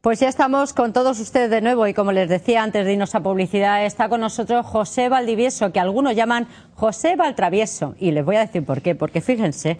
Pues ya estamos con todos ustedes de nuevo y como les decía antes de irnos a publicidad, está con nosotros José Valdivieso, que algunos llaman José Valtravieso. Y les voy a decir por qué, porque fíjense,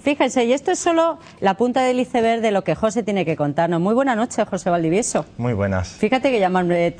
fíjense, y esto es solo la punta del iceberg de lo que José tiene que contarnos. Muy buenas noches, José Valdivieso. Muy buenas. Fíjate que llamarme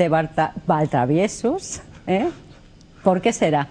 Valtraviesos, ¿eh? ¿Por qué será?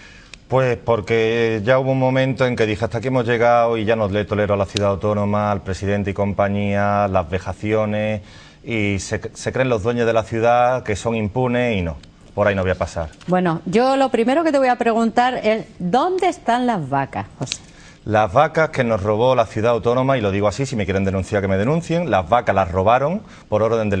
Pues porque ya hubo un momento en que dije hasta aquí hemos llegado y ya no le tolero a la ciudad autónoma, al presidente y compañía, las vejaciones y se, creen los dueños de la ciudad que son impunes y no, por ahí no voy a pasar. Bueno, yo lo primero que te voy a preguntar es ¿dónde están las vacas, José? Las vacas que nos robó la ciudad autónoma, y lo digo así, si me quieren denunciar que me denuncien, las vacas las robaron por orden del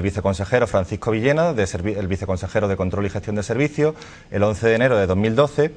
viceconsejero Francisco Villena, el viceconsejero de Control y Gestión de Servicios, el 11 de enero de 2012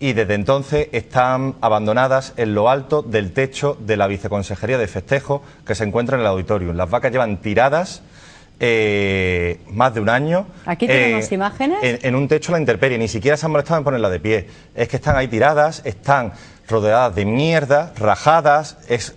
y desde entonces están abandonadas en lo alto del techo de la Viceconsejería de Festejo que se encuentra en el auditorium. Las vacas llevan tiradas eh, más de un año. Aquí tenemos eh, imágenes. En, un techo la intemperie, ni siquiera se han molestado en ponerla de pie. Es que están ahí tiradas, están rodeadas de mierda, rajadas. Es,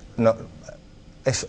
es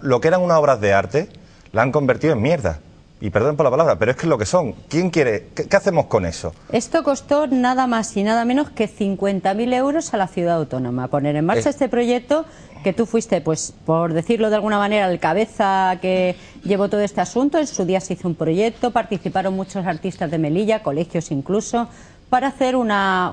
lo que eran unas obras de arte, la han convertido en mierda y perdón por la palabra, pero es que es lo que son. ¿Quién quiere? ¿Qué, hacemos con eso? Esto costó nada más y nada menos que 50.000 euros a la ciudad autónoma. Poner en marcha este proyecto que tú fuiste, pues, por decirlo de alguna manera, el cabeza que llevó todo este asunto. En su día se hizo un proyecto, participaron muchos artistas de Melilla, colegios incluso, para hacer una,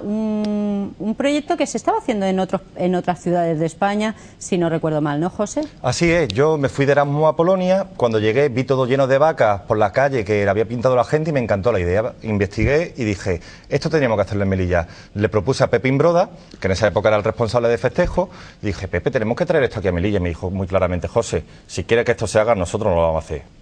un, proyecto que se estaba haciendo en, otros, en otras ciudades de España, si no recuerdo mal, ¿no, José? Así es, yo me fui de Erasmus a Polonia, cuando llegué vi todo lleno de vacas por la calle que había pintado la gente y me encantó la idea. Investigué y dije, esto teníamos que hacerlo en Melilla. Le propuse a Pepín Broda, que en esa época era el responsable de festejo, dije, Pepe, tenemos que traer esto aquí a Melilla. Y me dijo muy claramente, José, si quieres que esto se haga, nosotros no lo vamos a hacer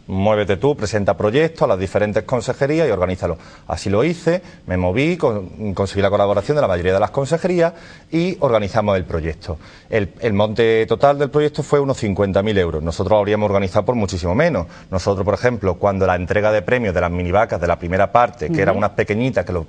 muévete tú, presenta proyectos a las diferentes consejerías y organízalo. Así lo hice, me moví, conseguí la colaboración de la mayoría de las consejerías y organizamos el proyecto. El, monte total del proyecto fue unos 50.000 euros. Nosotros lo habríamos organizado por muchísimo menos. Nosotros, por ejemplo, cuando la entrega de premios de las minivacas de la primera parte, que eran unas pequeñitas que los,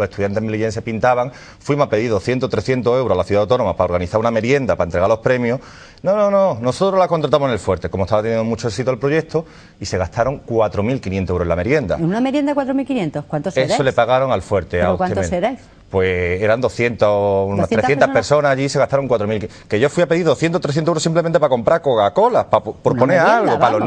estudiantes melillenses pintaban, fuimos a pedir 200, 300 euros a la ciudad autónoma para organizar una merienda, para entregar los premios. No, no, no, nosotros la contratamos en el fuerte. Como estaba teniendo mucho éxito el proyecto, y se gastaron 4.500 euros en la merienda. ¿En una merienda de 4.500? ¿Cuántos? Eso le pagaron al fuerte. ¿Pero cuántos erais? Pues eran 200, unas 300 personas? allí se gastaron 4.000. Que yo fui a pedir 200, 300 euros simplemente para comprar Coca-Cola, por poner algo, para los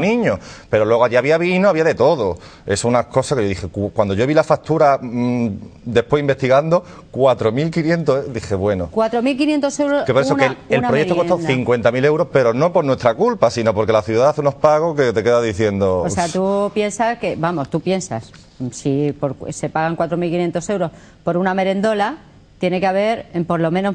niños. Pero luego allí había vino, había de todo. Es una cosa que yo dije, cuando yo vi la factura, mm, después investigando, 4.500, dije, bueno. 4.500 euros. Que por eso que el, proyecto costó 50.000 euros, pero no por nuestra culpa, sino porque la ciudad hace unos pagos que te queda diciendo. O sea, tú piensas que, vamos, tú piensas si se pagan 4.500 euros por una merendola, tiene que haber, en por lo menos,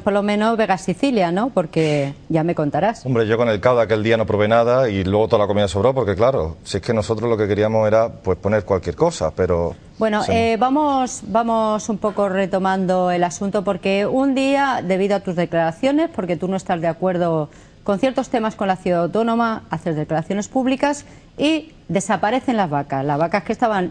por lo menos, Vega Sicilia, ¿no? Porque ya me contarás. Hombre, yo con el CAUDA aquel día no probé nada y luego toda la comida sobró, porque claro, si es que nosotros lo que queríamos era pues poner cualquier cosa, pero... Bueno, eh, vamos, vamos un poco retomando el asunto, porque un día, debido a tus declaraciones, porque tú no estás de acuerdo con ciertos temas con la ciudad autónoma, haces declaraciones públicas y desaparecen las vacas. Las vacas que estaban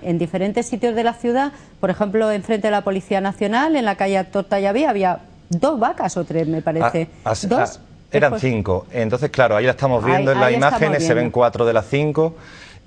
en diferentes sitios de la ciudad, por ejemplo, enfrente de la Policía Nacional, en la calle Tortallaví, había dos vacas o tres, me parece. Ah, ah, ah, eran cinco. Entonces, claro, ahí la estamos viendo en las imágenes, se ven cuatro de las cinco.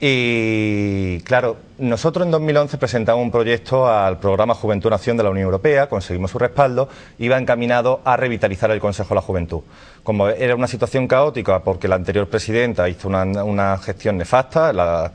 Y claro, nosotros en 2011 presentamos un proyecto al programa Juventud Nación de la Unión Europea, conseguimos su respaldo, iba encaminado a revitalizar el Consejo de la Juventud. Como era una situación caótica porque la anterior presidenta hizo una, gestión nefasta,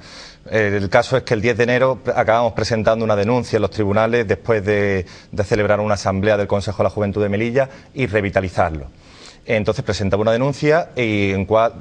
el caso es que el 10 de enero acabamos presentando una denuncia en los tribunales después de, de celebrar una asamblea del Consejo de la Juventud de Melilla y revitalizarlo. Entonces presentaba una denuncia y en cual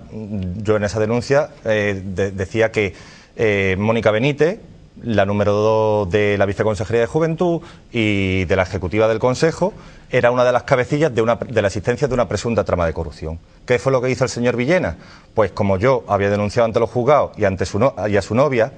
yo en esa denuncia eh, decía que eh, Mónica Benítez, la número dos de la Viceconsejería de Juventud y de la Ejecutiva del Consejo, era una de las cabecillas de, una, de la existencia de una presunta trama de corrupción. ¿Qué fue lo que hizo el señor Villena? Pues como yo había denunciado ante los juzgados y, ante su y a su novia,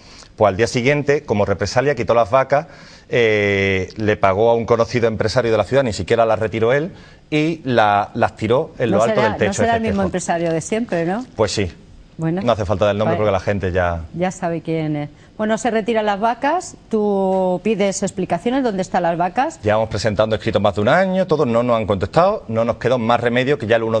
pues al día siguiente, como represalia, quitó las vacas, eh, le pagó a un conocido empresario de la ciudad, ni siquiera las retiró él, y las tiró en lo alto del techo. No será el mismo empresario de siempre, ¿no? Pues sí. Bueno, no hace falta del nombre porque la gente ya... Ya sabe quién es. Bueno, se retiran las vacas, tú pides explicaciones, ¿dónde están las vacas? Llevamos presentando escritos más de un año, todos no nos han contestado, no nos quedó más remedio que ya el 1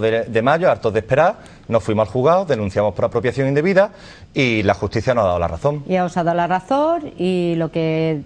de, mayo, hartos de esperar, nos fuimos al juzgado, denunciamos por apropiación indebida y la justicia nos ha dado la razón. Ya os ha dado la razón y lo que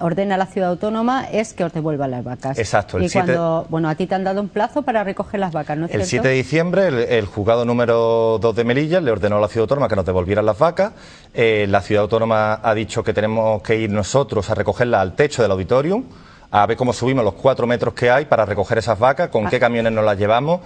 ordena la ciudad autónoma es que os devuelvan las vacas. Exacto. y cuando, bueno, a ti te han dado un plazo para recoger las vacas, ¿no es El 7 de diciembre el, juzgado número 2 de Melilla le ordenó a la ciudad autónoma que nos devolvieran las vacas. Eh, la ciudad autónoma ha dicho que tenemos que ir nosotros a recogerlas al techo del auditorium a ver cómo subimos los cuatro metros que hay para recoger esas vacas, con qué ah. camiones nos las llevamos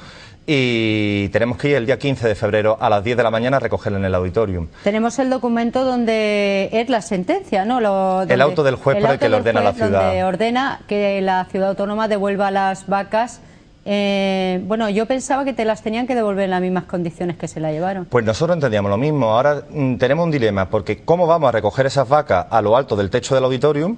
y tenemos que ir el día 15 de febrero a las 10 de la mañana a recogerla en el auditorium. Tenemos el documento donde es la sentencia, ¿no? el auto del juez por el que le ordena la ciudad. Donde ordena que la ciudad autónoma devuelva las vacas. Eh, bueno, yo pensaba que te las tenían que devolver en las mismas condiciones que se la llevaron. Pues nosotros entendíamos lo mismo. Ahora mm, tenemos un dilema, porque ¿cómo vamos a recoger esas vacas a lo alto del techo del auditorium?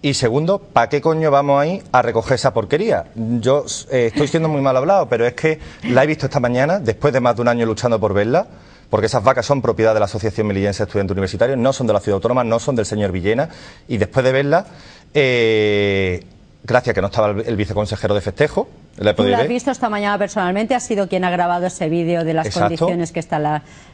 Y segundo, ¿para qué coño vamos ahí a recoger esa porquería? Yo eh, estoy siendo muy mal hablado, pero es que la he visto esta mañana, después de más de un año luchando por verla, porque esas vacas son propiedad de la Asociación Melillense de Estudiantes Universitarios, no son de la Ciudad Autónoma, no son del señor Villena, y después de verla, eh, gracias que no estaba el, viceconsejero de festejo, la Tú has visto esta mañana personalmente, ha sido quien ha grabado ese vídeo de las condiciones que están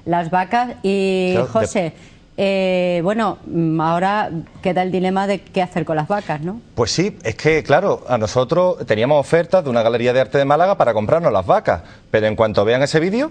las vacas, y José... Eh, bueno, mm, ahora queda el dilema de qué hacer con las vacas, ¿no? Pues sí, es que, claro, a nosotros teníamos ofertas de una galería de arte de Málaga para comprarnos las vacas, pero en cuanto vean ese vídeo,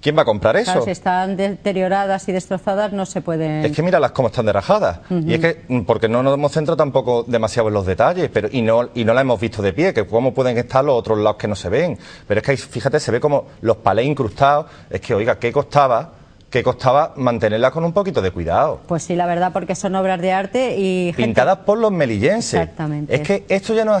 ¿quién va a comprar eso? si están deterioradas y destrozadas, no se pueden... Es que míralas cómo están derrajadas. Y es que, mm, porque no nos hemos centrado tampoco demasiado en los detalles, pero y no, y no la hemos visto de pie, que cómo pueden estar los otros lados que no se ven. Pero es que, fíjate, se ve como los palés incrustados. Es que, oiga, ¿qué costaba que costaba mantenerla con un poquito de cuidado. Pues sí, la verdad, porque son obras de arte y... Pintadas por los melillenses. Exactamente. Es que esto ya no ha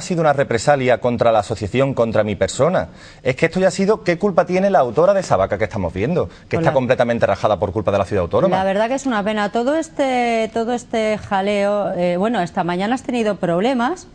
sido una represalia contra la asociación, contra mi persona. Es que esto ya ha sido qué culpa tiene la autora de esa vaca que estamos viendo, que está completamente rajada por culpa de la ciudad autónoma. La verdad que es una pena. Todo este, todo este jaleo... Eh, bueno, esta mañana has tenido problemas,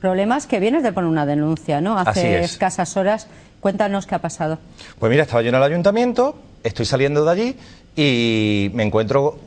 problemas que vienes de poner una denuncia, ¿no? Hace escasas horas. Cuéntanos qué ha pasado. Pues mira, estaba yo en el ayuntamiento, estoy saliendo de allí y me encuentro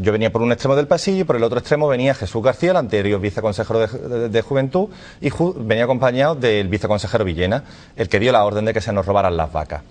yo venía por un extremo del pasillo y por el otro extremo venía Jesús García, el anterior viceconsejero de, Juventud, y venía acompañado del viceconsejero Villena, el que dio la orden de que se nos robaran las vacas.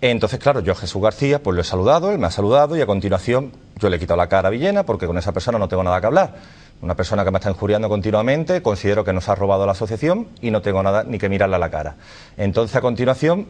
Entonces, claro, yo Jesús García, pues lo he saludado, él me ha saludado y a continuación yo le he quitado la cara a Villena porque con esa persona no tengo nada que hablar. Una persona que me está injuriando continuamente, considero que nos ha robado la asociación y no tengo nada ni que mirarle a la cara. Entonces, a continuación,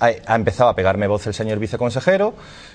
ha, empezado a pegarme voz el señor viceconsejero,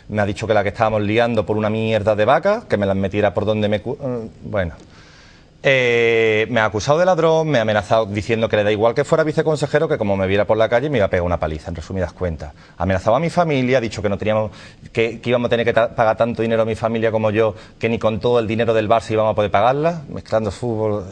me ha dicho que la que estábamos liando por una mierda de vaca, que me las metiera por donde me... Eh, bueno, eh, me ha acusado de ladrón, me ha amenazado diciendo que le da igual que fuera viceconsejero, que como me viera por la calle me iba a pegar una paliza, en resumidas cuentas. Ha amenazado a mi familia, ha dicho que no teníamos, que, íbamos a tener que pagar tanto dinero a mi familia como yo, que ni con todo el dinero del Barça íbamos a poder pagarla, mezclando fútbol.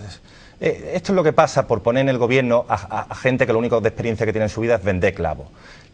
Eh, esto es lo que pasa por poner en el gobierno a gente que lo único de experiencia que tiene en su vida es vender clavos.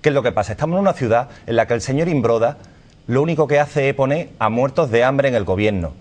¿Qué es lo que pasa? Estamos en una ciudad en la que el señor Imbroda lo único que hace es poner a muertos de hambre en el gobierno.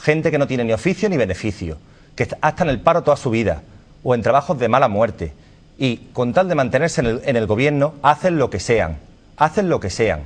Gente que no tiene ni oficio ni beneficio, que está en el paro toda su vida o en trabajos de mala muerte. Y con tal de mantenerse en el, gobierno, hacen lo que sean, hacen lo que sean.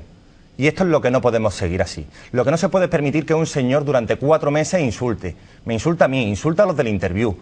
Y esto es lo que no podemos seguir así. Lo que no se puede permitir que un señor durante cuatro meses insulte. Me insulta a mí, insulta a los del interview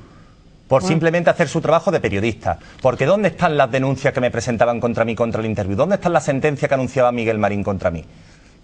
por simplemente hacer su trabajo de periodista. Porque ¿dónde están las denuncias que me presentaban contra mí contra el interview? ¿Dónde está la sentencia que anunciaba Miguel Marín contra mí?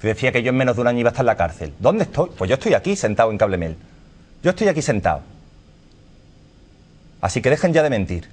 Que decía que yo en menos de un año iba a estar en la cárcel. ¿Dónde estoy? Pues yo estoy aquí sentado en Cablemel. Yo estoy aquí sentado. Así que dejen ya de mentir.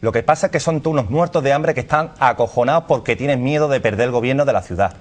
Lo que pasa es que son todos unos muertos de hambre que están acojonados porque tienen miedo de perder el gobierno de la ciudad.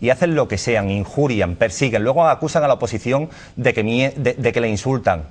Y hacen lo que sean, injurian, persiguen, luego acusan a la oposición de que, de que le insultan.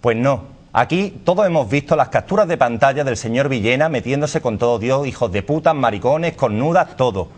Pues no, Aquí todos hemos visto las capturas de pantalla del señor Villena metiéndose con todo Dios, hijos de putas, maricones, cornudas, todo.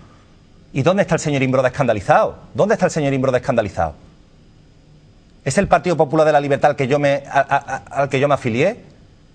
¿Y dónde está el señor Imbroda escandalizado? ¿Dónde está el señor Imbroda escandalizado? ¿Es el Partido Popular de la Libertad al que yo me, al que yo me afilié?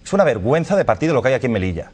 Es una vergüenza de partido lo que hay aquí en Melilla.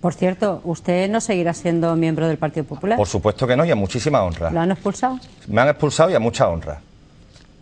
Por cierto, ¿usted no seguirá siendo miembro del Partido Popular? Por supuesto que no, y a muchísima honra. ¿Lo han expulsado? Me han expulsado y a mucha honra.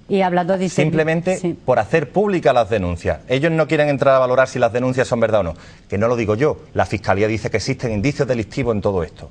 Y hablando de Simplemente por hacer públicas las denuncias. Ellos no quieren entrar a valorar si las denuncias son verdad o no. Que no lo digo yo. La Fiscalía dice que existen indicios delictivos en todo esto.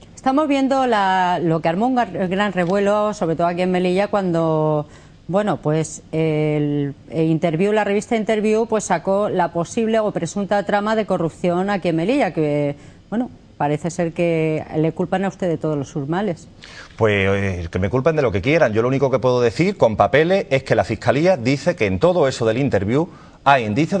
Estamos viendo lo que armó un gran revuelo, sobre todo aquí en Melilla, cuando, bueno, pues el, Interview, la revista Interview, pues sacó la posible o presunta trama de corrupción aquí en Melilla, que, bueno, parece ser que le culpan a usted de todos los surmales. Pues eh, que me culpen de lo que quieran. Yo lo único que puedo decir con papeles es que la Fiscalía dice que en todo eso del interview hay indicios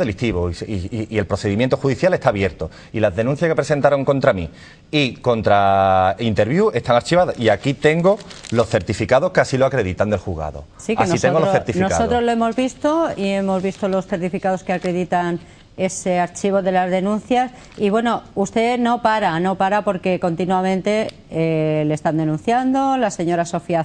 delictivos y, el procedimiento judicial está abierto. Y las denuncias que presentaron contra mí y contra Interview están archivadas. Y aquí tengo los certificados que así lo acreditan del juzgado. Sí, que así tengo los certificados. Nosotros lo hemos visto y hemos visto los certificados que acreditan ese archivo de las denuncias y bueno, usted no para, no para porque continuamente eh, le están denunciando, la señora Sofía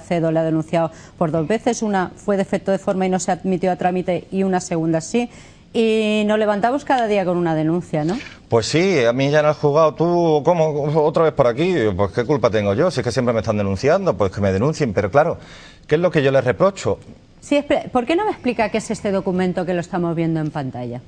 Cedo le ha denunciado por dos veces, una fue de efecto de forma y no se admitió a trámite y una segunda sí y nos levantamos cada día con una denuncia, ¿no? Pues sí, a mí ya no has jugado. ¿Tú cómo? ¿Otra vez por aquí? Pues qué culpa tengo yo, si es que siempre me están denunciando, pues que me denuncien. Pero claro, ¿qué es lo que yo les reprocho? Sí, ¿por qué no me explica qué es este documento que lo estamos viendo en pantalla?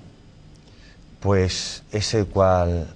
Pues ese cual...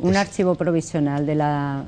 Un archivo provisional de la,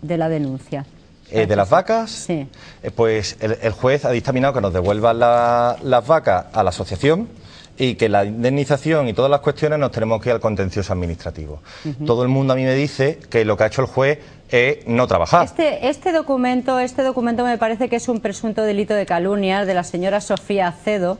de la denuncia. Eh, ¿De las vacas? Sí. Eh, pues el, juez ha dictaminado que nos devuelvan las vacas a la asociación y que la indemnización y todas las cuestiones nos tenemos que ir al contencioso administrativo. Todo el mundo a mí me dice que lo que ha hecho el juez es no trabajar. Este, este, documento, este documento me parece que es un presunto delito de calumnia de la señora Sofía Acedo,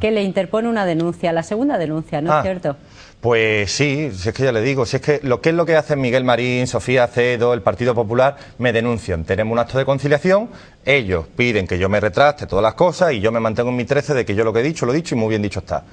que le interpone una denuncia, la segunda denuncia, ¿no es ah, cierto? Pues sí, si es que ya le digo, si es que lo que es lo que hacen Miguel Marín, Sofía Acedo, el Partido Popular, me denuncian. Tenemos un acto de conciliación, ellos piden que yo me retraste todas las cosas y yo me mantengo en mi 13 de que yo lo que he dicho, lo he dicho y muy bien dicho está.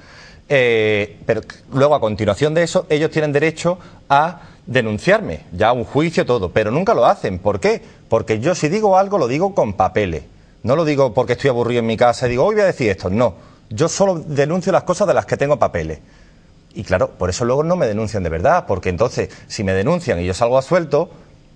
Eh, pero luego, a continuación de eso, ellos tienen derecho a denunciarme, ya un juicio, todo, pero nunca lo hacen. ¿Por qué? Porque yo si digo algo, lo digo con papeles. No lo digo porque estoy aburrido en mi casa y digo, hoy voy a decir esto. No, yo solo denuncio las cosas de las que tengo papeles. Y claro, por eso luego no me denuncian de verdad, porque entonces, si me denuncian y yo salgo a suelto,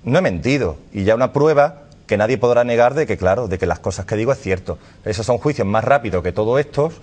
no he mentido. Y ya una prueba que nadie podrá negar de que, claro, de que las cosas que digo es cierto. Esos son juicios más rápidos que todos estos,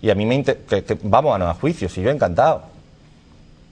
y a mí me que, vamos a nuevos juicios, y yo encantado.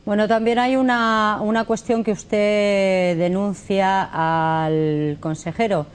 Bueno, también hay una, una cuestión que usted denuncia al consejero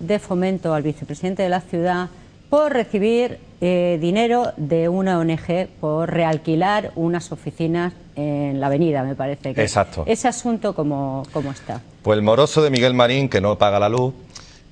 de fomento, al vicepresidente de la ciudad, por recibir eh, dinero de una ONG por realquilar unas oficinas en la avenida, me parece. Que Exacto. ¿Ese asunto cómo, cómo está? Pues el moroso de Miguel Marín, que no paga la luz.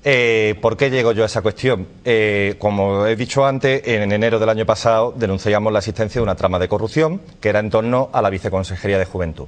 Eh, ¿Por qué llego yo a esa cuestión? Eh, como he dicho antes, en enero del año pasado denunciamos la existencia de una trama de corrupción que era en torno a la Viceconsejería de Juventud.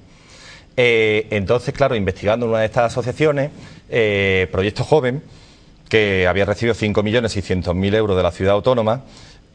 entonces, claro, investigando en una de estas asociaciones, Proyecto Joven, que había recibido 5.600.000 euros de la ciudad autónoma,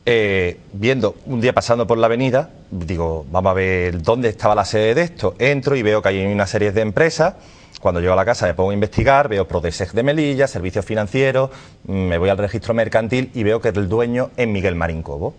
eh, viendo un día pasando por la avenida, digo, vamos a ver dónde estaba la sede de esto. Entro y veo que hay una serie de empresas. Cuando llego a la casa me pongo a investigar, veo Prodeseg de Melilla, servicios financieros, me voy al registro mercantil y veo que el dueño es Miguel Marín Cobo.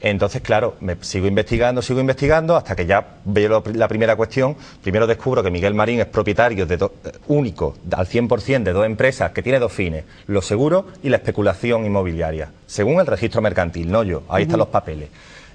Entonces, claro, me sigo investigando, sigo investigando, hasta que ya veo la primera cuestión. Primero descubro que Miguel Marín es propietario de eh, único, al 100%, de dos empresas que tiene dos fines, los seguros y la especulación inmobiliaria, según el registro mercantil, no yo. Ahí están los papeles.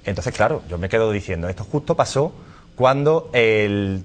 Entonces, claro, yo me quedo diciendo, esto justo pasó cuando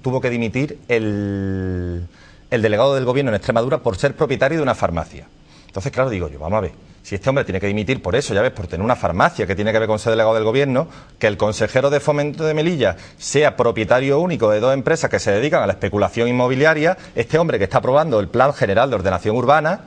tuvo que dimitir el, el delegado del gobierno en Extremadura por ser propietario de una farmacia. Entonces, claro, digo yo, vamos a ver si este hombre tiene que dimitir por eso, ya ves, por tener una farmacia que tiene que ver con ser delegado del gobierno, que el consejero de fomento de Melilla sea propietario único de dos empresas que se dedican a la especulación inmobiliaria, este hombre que está aprobando el Plan General de Ordenación Urbana,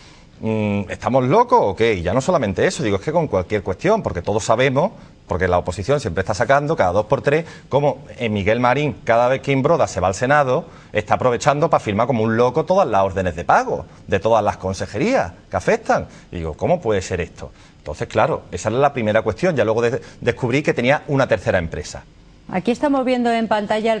mm, ¿estamos locos o qué? Y ya no solamente eso, digo, es que con cualquier cuestión, porque todos sabemos porque la oposición siempre está sacando cada dos por tres como Miguel Marín, cada vez que Imbroda se va al Senado, está aprovechando para firmar como un loco todas las órdenes de pago de todas las consejerías que afectan. Y digo, ¿cómo puede ser esto? Entonces, claro, esa es la primera cuestión. Ya luego descubrí que tenía una tercera empresa. Aquí estamos viendo en pantalla el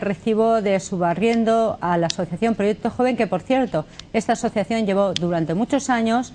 recibo de subarriendo a la Asociación Proyecto Joven, que por cierto, esta asociación llevó durante muchos años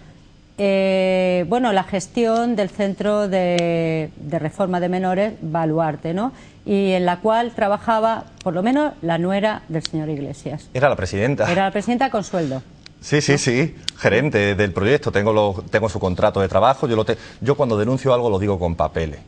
eh, bueno, la gestión del Centro de, Reforma de Menores, Baluarte, ¿no? Y en la cual trabajaba, por lo menos, la nuera del señor Iglesias. Era la presidenta. Era la presidenta con sueldo. Sí, sí, sí, gerente del proyecto. Tengo, tengo su contrato de trabajo. Yo, lo yo cuando denuncio algo lo digo con papeles.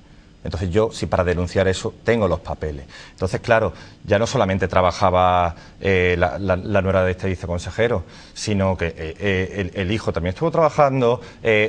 Entonces yo, si para denunciar eso, tengo los papeles. Entonces, claro, ya no solamente trabajaba eh, la, nuera de este viceconsejero, sino que eh, eh, el, hijo también estuvo trabajando,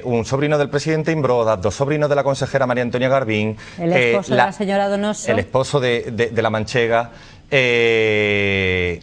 un sobrino del presidente Imbroda, dos sobrinos de la consejera María Antonia Garbín. El esposo de la señora Donoso. El esposo de, de la Manchega. El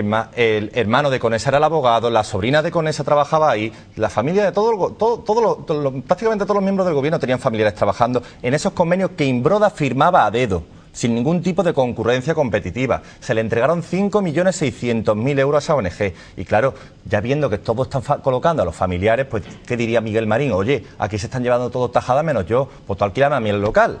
hermano de Conesa era el abogado, la sobrina de Conesa trabajaba ahí, la familia de todo, todo, todo, prácticamente todos los miembros del gobierno tenían familiares trabajando en esos convenios que Imbroda firmaba a dedo sin ningún tipo de concurrencia competitiva. Se le entregaron 5.600.000 euros a esa ONG. Y claro, ya viendo que todos están colocando a los familiares, pues, ¿qué diría Miguel Marín? Oye, aquí se están llevando todos tajadas menos yo, pues tú alquilame a mí el local.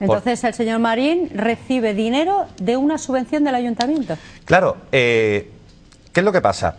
Entonces el señor Marín recibe dinero de una subvención del ayuntamiento. Claro, eh, ¿qué es lo que pasa?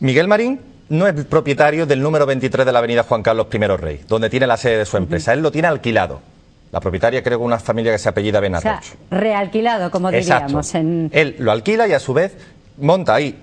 Miguel Marín no es propietario del número 23 de la avenida Juan Carlos I Rey, donde tiene la sede de su empresa. Él lo tiene alquilado. La propietaria creo que una familia que se apellida Benarroch. O sea, realquilado, como diríamos. Él lo alquila y a su vez monta ahí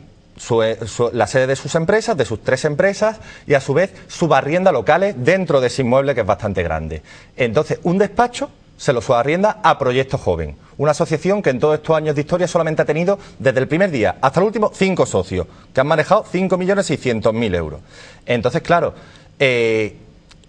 eh, la sede de sus empresas, de sus tres empresas, y a su vez su barrienda locales dentro de ese inmueble que es bastante grande. Entonces, un despacho se lo subarrienda a Proyecto Joven, una asociación que en todos estos años de historia solamente ha tenido desde el primer día hasta el último cinco socios, que han manejado 5.600.000 euros. Entonces, claro, eh,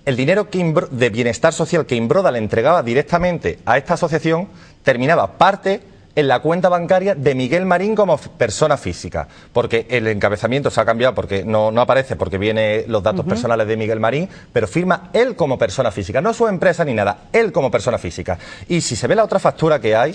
el dinero de bienestar social que Imbroda le entregaba directamente a esta asociación terminaba parte en la cuenta bancaria de Miguel Marín como persona física, porque el encabezamiento se ha cambiado porque no, aparece porque viene los datos personales de Miguel Marín, pero firma él como persona física, no su empresa ni nada, él como persona física. Y si se ve la otra factura que hay,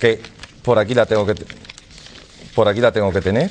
que por aquí la tengo que por aquí la tengo que tener.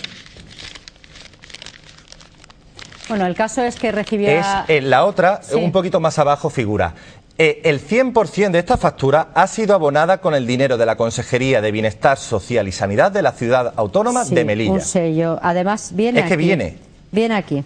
Bueno, el caso es que recibía... Es en la otra, un poquito más abajo, figura. Eh, el 100% de esta factura ha sido abonada con el dinero de la Consejería de Bienestar Social y Sanidad de la Ciudad Autónoma de Melilla. un sello. Además, viene Es que viene. Viene aquí.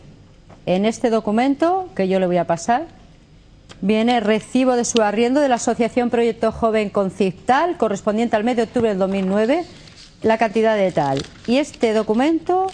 En este documento, que yo le voy a pasar, viene recibo de su arriendo de la Asociación Proyecto Joven Conciptal, correspondiente al mes de octubre del 2009, la cantidad de tal. Y este documento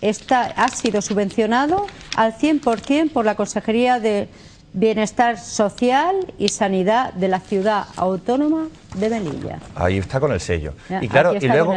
está, ha sido subvencionado al 100% por la Consejería de Bienestar Social y Sanidad de la Ciudad Autónoma de Melilla. Ahí está con el sello. y claro, y luego,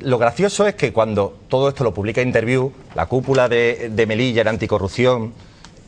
lo gracioso es que cuando todo esto lo publica Interview, la cúpula de, Melilla en anticorrupción,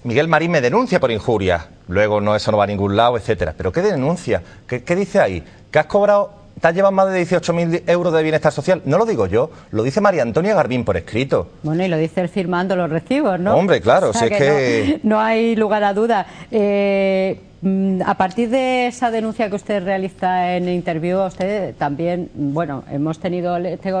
Miguel Marín me denuncia por injuria. Luego no, eso no va a ningún lado, etcétera. Pero ¿qué denuncia? ¿Qué, qué dice ahí? Que has cobrado te has llevado más de 18.000 euros de bienestar social. No lo digo yo, lo dice María Antonia Garbín por escrito. Bueno, y lo dice él firmando los recibos, ¿no? Hombre, claro, si es que... No, hay lugar a duda. Eh, mm, a partir de esa denuncia que usted realiza en el interview, usted también, bueno, hemos tenido, le tengo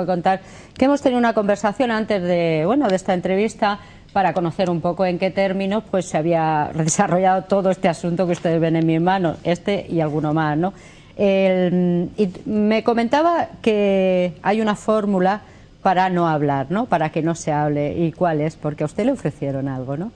que contar que hemos tenido una conversación antes de, bueno, de esta entrevista para conocer un poco en qué términos pues se había desarrollado todo este asunto que ustedes ven en mis manos, este y alguno más, ¿no? Y me comentaba que hay una fórmula para no hablar, ¿no? Para que no se hable. ¿Y cuál es? Porque a usted le ofrecieron algo, ¿no?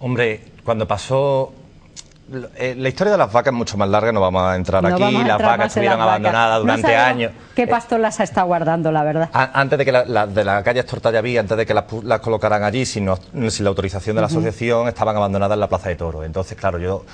Hombre, cuando pasó eh, la historia de las vacas es mucho más larga, no vamos a entrar aquí. las vacas estuvieron abandonadas durante años. ¿Qué pastor las ha estado guardando, la verdad? antes de que la, de la calle Tortallaví, antes de que las, colocaran allí, sin, sin, la autorización de la asociación, estaban abandonadas en la Plaza de Toro. Entonces, claro, yo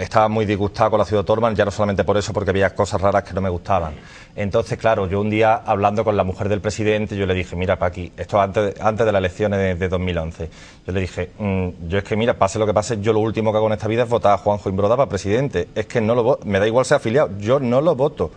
estaba muy disgustado con la ciudad autónoma, ya no solamente por eso, porque había cosas raras que no me gustaban. Entonces, claro, yo un día hablando con la mujer del presidente, yo le dije, mira, Paqui, esto antes, antes de las elecciones de, 2011, yo le dije, mm, yo es que, mira, pase lo que pase, yo lo último que hago en esta vida es votar a Juanjo Imbroda para presidente. Es que no lo me da igual ser afiliado, yo no lo voto.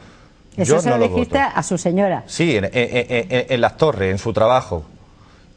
Eso se lo dijiste a su señora. Sí, en, las torres, en su trabajo.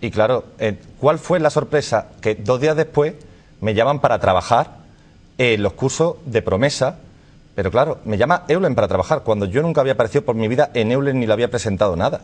Y claro, eh, ¿cuál fue la sorpresa? Que dos días después me llaman para trabajar eh, los cursos de promesa, pero claro, me llama Eulen para trabajar, cuando yo nunca había aparecido por mi vida en Eulen ni le había presentado nada.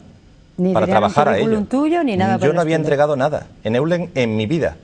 Ni para trabajar a ellos. Tuyo, ni nada yo no había entregado nada en Eulen en mi vida.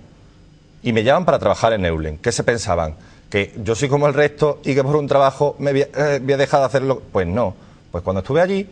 Y me llaman para trabajar en Eulen. ¿Qué se pensaban? ¿Que yo soy como el resto y que por un trabajo me había, eh, dejado de hacerlo? Pues no. Pues cuando estuve allí,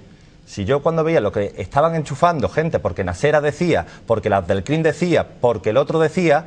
si yo cuando veía lo que estaban enchufando gente, porque Nasera decía, porque las del decía, porque el otro decía,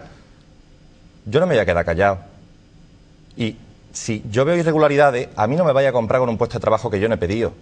yo no me iba a quedar callado. Y si yo veo irregularidades, a mí no me vaya a comprar con un puesto de trabajo que yo no he pedido.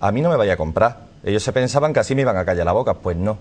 A mí no me vaya a comprar. Ellos se pensaban que así me iban a callar la boca. Pues no.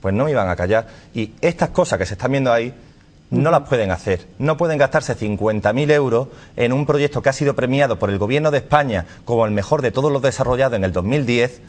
Pues no me iban a callar. Y estas cosas que se están viendo ahí no las pueden hacer. No pueden gastarse 50.000 euros en un proyecto que ha sido premiado por el Gobierno de España como el mejor de todos los desarrollados en el 2010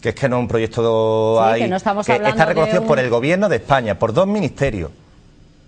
que es que no es un proyecto ahí, que, está reconocido por el Gobierno de España, por dos ministerios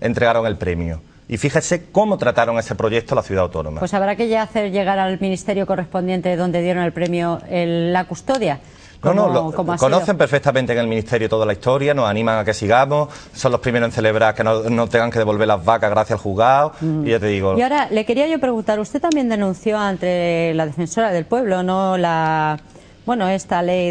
entregaron el premio. Y fíjese cómo trataron ese proyecto la ciudad autónoma. Pues habrá que ya hacer llegar al ministerio correspondiente donde dieron el premio la custodia. No, no, conocen perfectamente en el Ministerio toda la historia, nos animan a que sigamos, son los primeros en celebrar que no, tengan que devolver las vacas gracias al juzgado, y ya te digo... Y ahora, le quería yo preguntar, usted también denunció ante la defensora del pueblo, ¿no?, la... Bueno, esta ley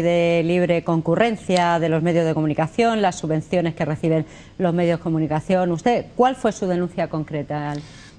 de libre concurrencia de los medios de comunicación, las subvenciones que reciben los medios de comunicación. ¿Usted cuál fue su denuncia concreta?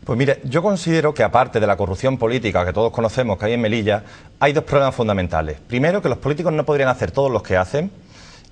Pues mire, yo considero que aparte de la corrupción política que todos conocemos que hay en Melilla, hay dos problemas fundamentales. Primero, que los políticos no podrían hacer todos los que hacen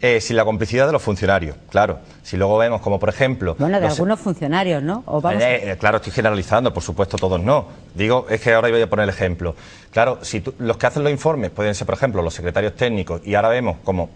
eh, sin la complicidad de los funcionarios, claro. Si luego vemos como, por ejemplo... Bueno, de algunos funcionarios, ¿no? Eh, eh, claro, estoy generalizando, por supuesto, todos no. Digo, es que ahora voy a poner el ejemplo. Claro, si los que hacen los informes pueden ser, por ejemplo, los secretarios técnicos, y ahora vemos como...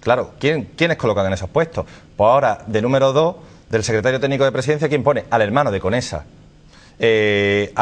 Claro, ¿quién, ¿quiénes colocan en esos puestos? Pues ahora, de número dos, del secretario técnico de presidencia, ¿quién pone? Al hermano de Conesa eh,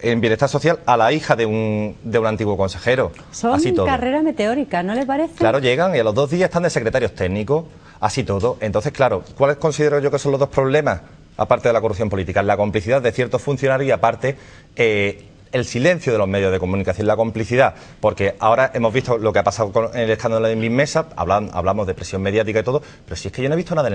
en bienestar social a la hija de un, de un antiguo consejero. Son así carrera meteórica, ¿no le parece? Claro, llegan y a los dos días están de secretarios técnicos, así todo. Entonces, claro, ¿cuáles considero yo que son los dos problemas? Aparte de la corrupción política, la complicidad de ciertos funcionarios y aparte eh, el silencio de los medios de comunicación, la complicidad, porque ahora hemos visto lo que ha pasado con el escándalo de Mesa, hablamos de presión mediática y todo, pero si es que yo no he visto nada en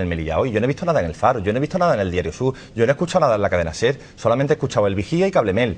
el Melilla hoy, yo no he visto nada en el Faro, yo no he visto nada en el Diario Sur, yo no he escuchado nada en la cadena SER, solamente he escuchado el Vigía y Cablemel.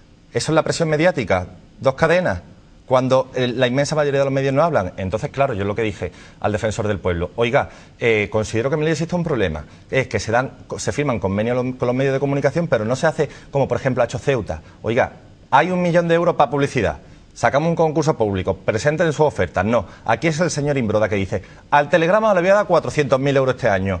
Eso es la presión mediática, dos cadenas, cuando la inmensa mayoría de los medios no hablan. Entonces, claro, yo lo que dije al defensor del pueblo, oiga, eh, considero que en Melilla existe un problema, es que se dan, se firman convenios con los medios de comunicación, pero no se hace como por ejemplo ha hecho Ceuta. Oiga, hay un millón de euros para publicidad. Sacamos un concurso público, presenten sus ofertas. No, aquí es el señor Imbroda que dice, al Telegrama le voy a dar 400.000 euros este año,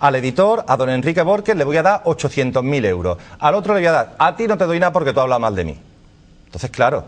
al editor, a don Enrique Borges, le voy a dar 800.000 euros, al otro le voy a dar, a ti no te doy nada porque tú hablas mal de mí. Entonces, claro,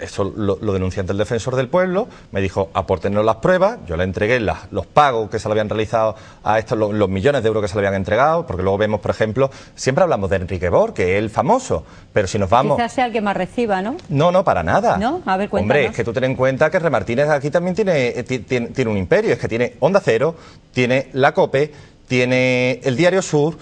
eso lo, denuncié ante el defensor del pueblo, me dijo, apórtenos las pruebas, yo le entregué los pagos que se le habían realizado a estos, los, millones de euros que se le habían entregado, porque luego vemos, por ejemplo, siempre hablamos de Enrique Bor, que es el famoso, pero si nos vamos... Quizás sea el que más reciba, ¿no? No, no, para nada. ¿No? A ver, Hombre, es que tú ten en cuenta que Remartínez aquí también tiene, eh, tiene, tiene un imperio, es que tiene Onda Cero, tiene La COPE, tiene el Diario Sur,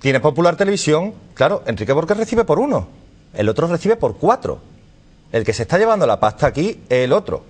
tiene Popular Televisión, claro, Enrique Borges recibe por uno, el otro recibe por cuatro. El que se está llevando la pasta aquí es el otro.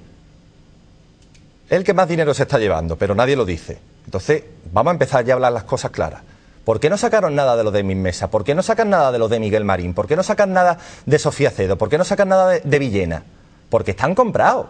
El que más dinero se está llevando, pero nadie lo dice. Entonces, vamos a empezar ya a hablar las cosas claras. ¿Por qué no sacaron nada de lo de mi mesa? ¿Por qué no sacan nada de lo de Miguel Marín? ¿Por qué no sacan nada de Sofía Cedo? ¿Por qué no sacan nada de, de Villena? Porque están comprados.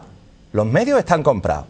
Los medios están comprados.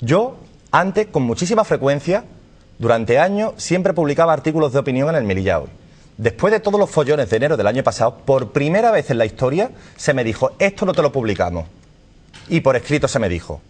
Yo, antes, con muchísima frecuencia, durante años, siempre publicaba artículos de opinión en el Melilla Hoy. Después de todos los follones de enero del año pasado, por primera vez en la historia se me dijo, esto no te lo publicamos. Y por escrito se me dijo.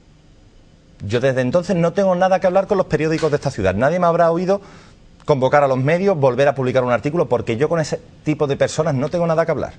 Yo desde entonces no tengo nada que hablar con los periódicos de esta ciudad. Nadie me habrá oído convocar a los medios, volver a publicar un artículo, porque yo con ese tipo de personas no tengo nada que hablar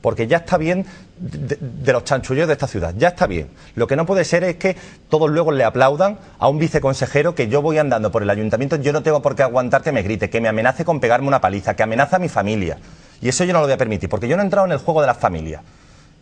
porque ya está bien de, los chanchullos de esta ciudad, ya está bien. Lo que no puede ser es que todos luego le aplaudan a un viceconsejero que yo voy andando por el ayuntamiento, yo no tengo por qué aguantar que me grite, que me amenace con pegarme una paliza, que amenaza a mi familia. Y eso yo no lo voy a permitir, porque yo no he entrado en el juego de las familias.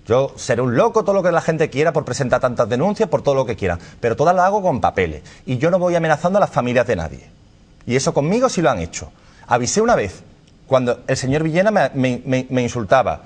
Yo seré un loco todo lo que la gente quiera por presentar tantas denuncias, por todo lo que quieran, pero todas las hago con papeles. Y yo no voy amenazando a las familias de nadie. Y eso conmigo sí lo han hecho. Avisé una vez, cuando el señor Villena me insultaba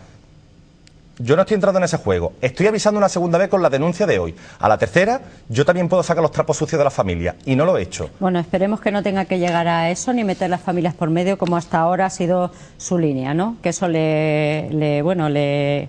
yo no estoy entrando en ese juego. Estoy avisando una segunda vez con la denuncia de hoy. A la tercera, yo también puedo sacar los trapos sucios de la familia. Y no lo he hecho. Bueno, esperemos que no tenga que llegar a eso ni meter las familias por medio, como hasta ahora ha sido su línea, ¿no? Que eso le, le bueno, le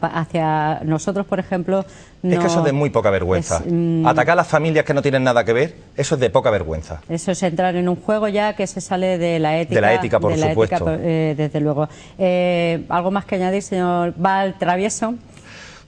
hacia nosotros, por ejemplo... Es que eso es de muy poca vergüenza. Mm, Atacar a las familias que no tienen nada que ver, eso es de poca vergüenza. Eso es entrar en un juego ya que se sale de la ética. De la ética, por supuesto. Eh, desde luego. Eh, ¿Algo más que añadir, señor Val Travieso?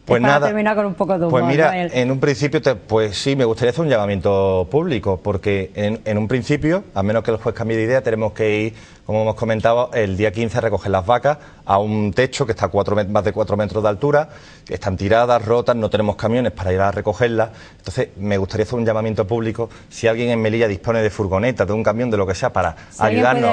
Pues para nada. terminar con un poco de Pues mira, en un principio, pues sí, me gustaría hacer un llamamiento público, porque en, en, un principio, a menos que el juez cambie de idea, tenemos que ir como hemos comentado, el día 15 recogen las vacas a un techo que está a cuatro, más de 4 metros de altura, están tiradas, rotas, no tenemos camiones para ir a recogerlas. Entonces, me gustaría hacer un llamamiento público, si alguien en Melilla dispone de furgoneta, de un camión, de lo que sea, para ayudarnos puede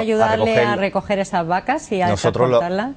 ayudarle a recoger, esas vacas y a Nosotros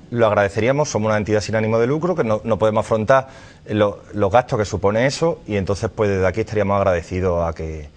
lo, agradeceríamos, somos una entidad sin ánimo de lucro, que no, podemos afrontar los gastos que supone eso, y entonces, pues desde aquí estaríamos agradecidos a que,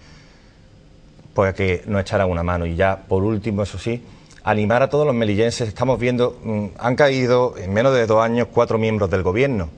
pues, a que nos echaran una mano. Y ya, por último, eso sí, animar a todos los melillenses. Estamos viendo, mm, han caído en menos de dos años cuatro miembros del gobierno.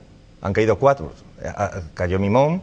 Han caído cuatro. Eh, cayó Mimón,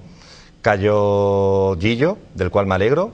Cayó Gillo, del cual me alegro,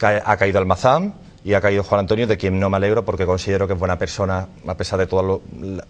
ha caído Almazán y ha caído Juan Antonio, de quien no me alegro porque considero que es buena persona, a pesar de todo lo,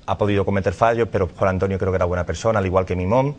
ha podido cometer fallos, pero Juan Antonio creo que era buena persona, al igual que Mimón,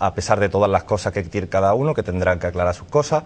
a pesar de todas las cosas que tiene cada uno, que tendrán que aclarar sus cosas,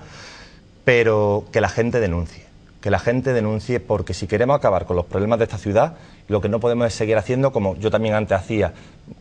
pero que la gente denuncie, que la gente denuncie porque si queremos acabar con los problemas de esta ciudad, lo que no podemos es seguir haciendo como yo también antes hacía,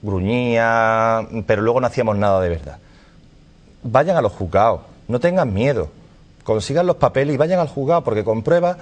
gruñía, pero luego no hacíamos nada de verdad. Vayan a los juzgados, no tengan miedo, consigan los papeles y vayan al juzgado, porque con pruebas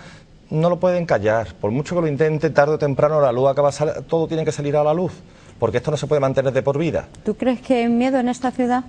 no lo pueden callar. Por mucho que lo intenten, tarde o temprano la luz acaba todo tiene que salir a la luz, porque esto no se puede mantener de por vida. ¿Tú crees que hay miedo en esta ciudad?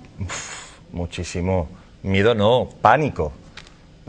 muchísimo. Miedo no, pánico.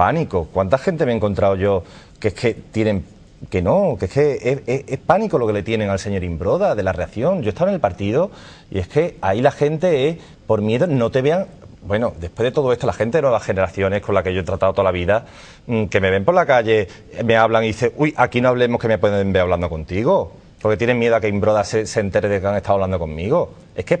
Pánico. ¿Cuánta gente me he encontrado yo que es que tienen que no, que es que es, pánico lo que le tienen al señor Imbroda de la reacción. Yo estaba en el partido y es que ahí la gente es, por miedo, no te vean bueno, después de todo esto, la gente de nuevas generaciones con la que yo he tratado toda la vida, mm, que me ven por la calle, me hablan y dicen, uy, aquí no hablemos que me pueden ver hablando contigo, porque tienen miedo a que Imbroda se, se entere de que han estado hablando conmigo. Es que es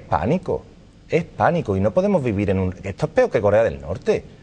pánico, es pánico y no podemos vivir en un... Esto es peor que Corea del Norte.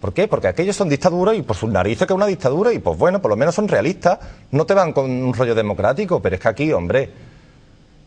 ¿Por qué? Porque aquellos son dictaduras y por sus narices que es una dictadura y pues bueno, por lo menos son realistas, no te van con un rollo democrático, pero es que aquí, hombre,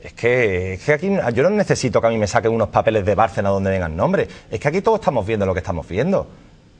es que, es que, aquí yo no necesito que a mí me saquen unos papeles de Bárcena donde vengan nombres. Es que aquí todos estamos viendo lo que estamos viendo.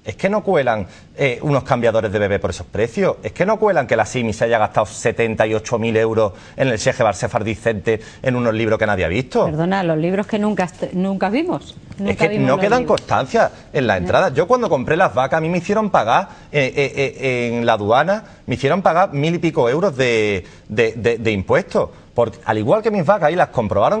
Es que no cuelan eh, unos cambiadores de bebé por esos precios. Es que no cuelan que la SIMI se haya gastado 78.000 euros en el Sheje Barsefar Dicente en unos libros que nadie ha visto. Perdona, los libros que nunca, nunca vimos. es que no quedan constancia en la entrada. Yo cuando compré las vacas, a mí me hicieron pagar eh, eh, en la aduana, me hicieron pagar mil y pico euros de, de impuestos. Porque, al igual que mis vacas ahí las comprobaron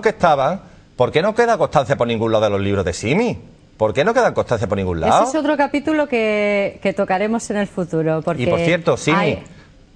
que estaban, ¿por qué no queda constancia por ningún lado de los libros de Simi? ¿Por qué no queda constancia por ningún lado? Ese es otro capítulo que, tocaremos en el futuro. Porque y por cierto, Simi,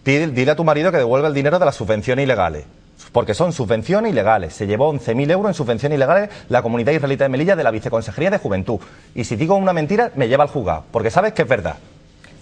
dile a tu marido que devuelva el dinero de las subvenciones ilegales. Porque son subvenciones ilegales. Se llevó 11.000 euros en subvenciones ilegales la comunidad israelita de Melilla de la Viceconsejería de Juventud. Y si digo una mentira, me lleva al juzgado. Porque sabes que es verdad.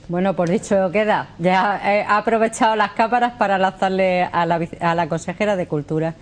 Bueno, por dicho queda. Ya he aprovechado las cámaras para lanzarle a la, a la consejera de Cultura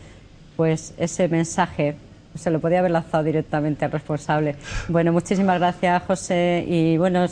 pues ese mensaje. Se lo podía haber lanzado directamente al responsable. Bueno, muchísimas gracias, José. Y bueno,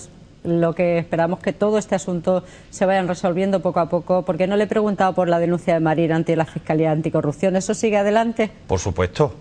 lo que esperamos que todo este asunto se vayan resolviendo poco a poco, porque no le he preguntado por la denuncia de Marín ante la Fiscalía Anticorrupción. ¿Eso sigue adelante? Por supuesto.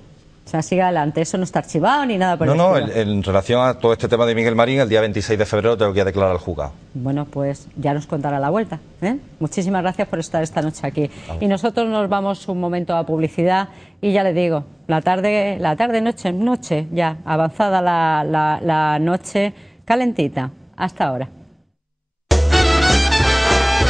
O sea, sigue adelante, eso no está archivado ni nada por No, no, en relación a todo este tema de Miguel Marín, el día 26 de febrero tengo que declarar al juzgado. Bueno, pues ya nos contará la vuelta. ¿eh? Muchísimas gracias por estar esta noche aquí. Y nosotros nos vamos un momento a publicidad y ya le digo, la tarde, la tarde, noche, noche, ya avanzada la, la noche, calentita. Hasta ahora.